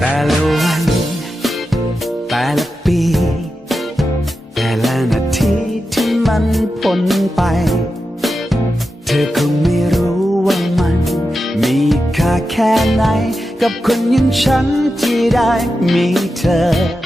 แต่ละวัน แต่ละปี แต่ละนาทีที่มันพ้นไป เธอคงไม่รู้ว่ามัน มีค่าแค่ไหน กับคนอย่างฉันที่ได้มีเธอ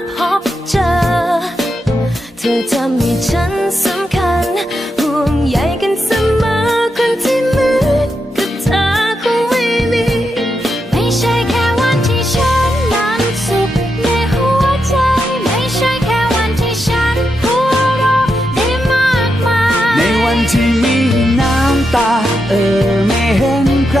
วันที่มีน้ำตา เออไม่เห็นใคร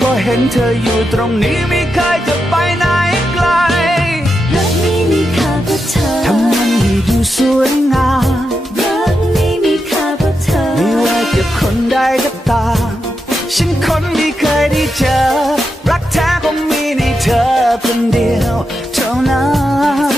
ก็เห็นเธออยู่ตรงนี้ไม่เคยจะไปไหนไกลรักนี้มีค่าเพราะเธอทำมันให้ดูสวยงามรักนี้มีค่าเพราะเธอไม่ว่าจะคนใดก็ตามฉันคนไม่เคยได้เจอ รักแท้คงมีในเธอคนเดียวเท่านั้น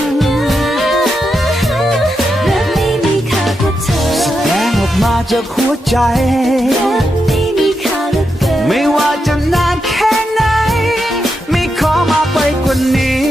จากหัวใจ ไม่ว่าจะนานแค่ไหน ไม่ขอมาไปกว่านี้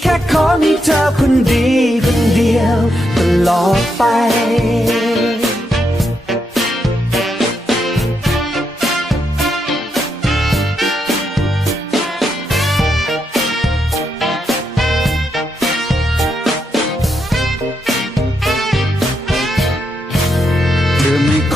แค่ขอมีเธอคนดีคนเดียวตลอดไป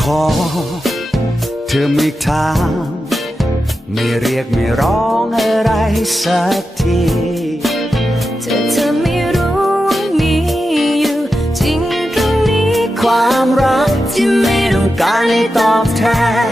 ขอ เธอไม่ถามไม่เรียกไม่ร้องอะไรสักทีเธอเธอไม่รู้ว่ามีอยู่ จริงตรงนี้ความรักที่ไม่ต้องการให้ตอบแทน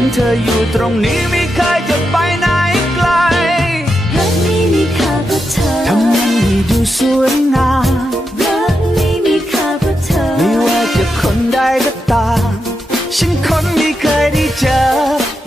นเธออยู่ตรงนี้ไม่เคยจะไปไหนไกลรักนี้มีค่าเพราะเธอทำมันให้ดูสวยงามรักนี้มีค่าเพราะเธอ ไม่ว่าจะคนใดก็ตามฉันคนไม่เคยได้เจอ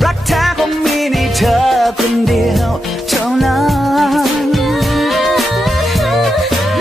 รักแท้คงมีในเธอคนเดียวเท่านั้น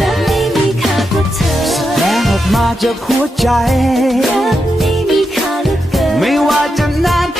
รักนี้มีค่าเพราะเธอแรงออกมาจากหัวใจรักนี้มีค่าเหลือเกินไม่ว่าจะนานแค่ไหน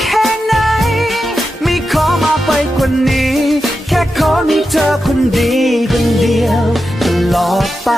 มีเธอคนดีคนเดียวตลอดไป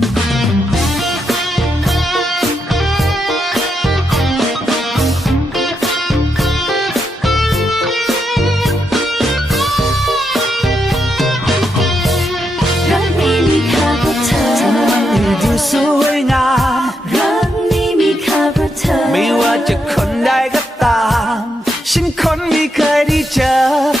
ฉั